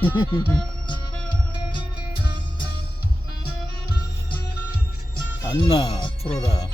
안나 풀어라.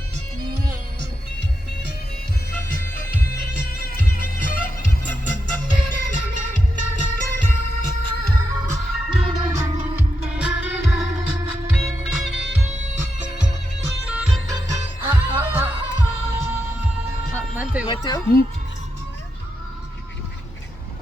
아, 나한테 이거 죠 응?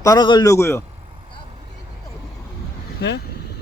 따라가려고요. 네?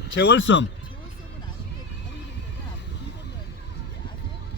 재월섬.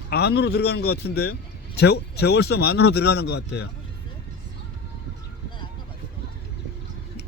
안으로 들어가는 것 같은데요? 재, 재월섬 안으로 들어가는 것 같아요.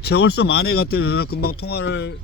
재월섬 안에 갔대요. 금방 통화를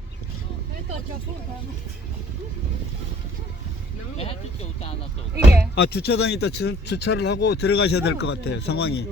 아 주차장에 있다 주, 주차를 하고 들어가셔야 될 것 같아요 상황이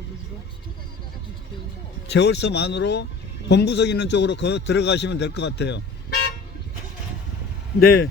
재월섬 안으로 본부석 있는 쪽으로 거, 들어가시면 될 것 같아요 네.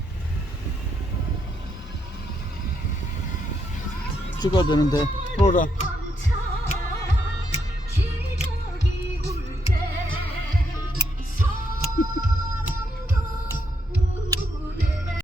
찍어야 되는데. 풀어라